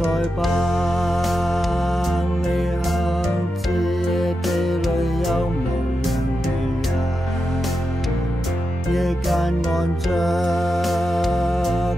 在百里向之地裏有無人如人，夜間按着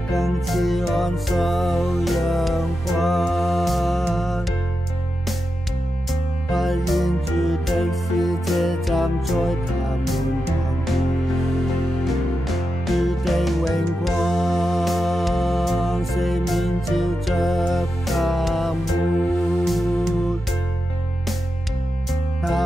更似安守。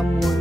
muôn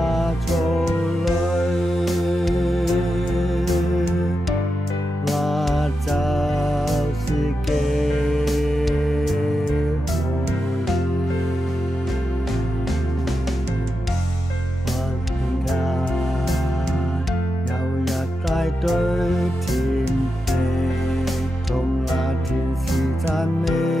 me.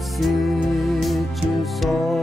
sítio só.